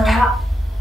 Kak,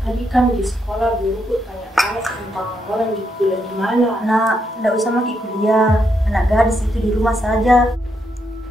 tadi kan di sekolah guruku tanya-tanya tentang orang di kuliah di mana. Nak, tidak usah maki kuliah. Anak gadis itu di rumah saja.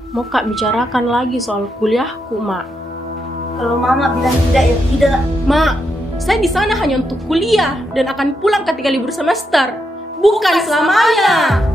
Mau kak bicarakan lagi soal kuliahku, Mak. Kalau mama bilang tidak ya tidak. Mak, saya di sana hanya untuk kuliah dan akan pulang ketika libur semester. Bukan selamanya. bukan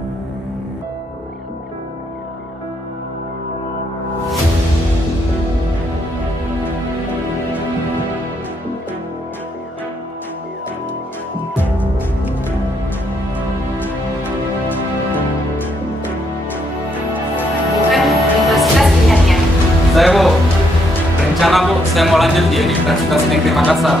rencana bu, saya mau lanjut di Universitas Negeri Makassar.